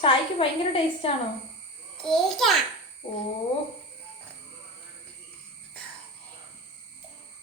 ചായക്ക് ഭയങ്കര ടേസ്റ്റ് ആണോ ഓ.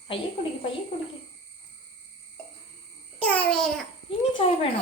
പയ്യെ കുടിക്ക് പയ്യെ കുടിക്ക്. ഇനി ചായ വേണോ?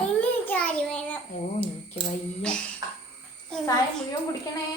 ഓ എനിക്ക് വയ്യ. ചായ മുഴുവൻ കുടിക്കണേ.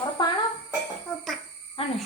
ഉറപ്പാണോ? ആണ്?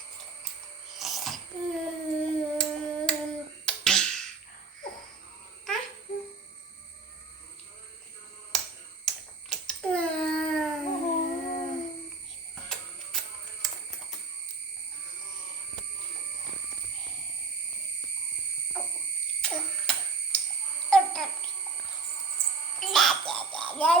Gel gel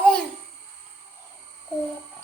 gel.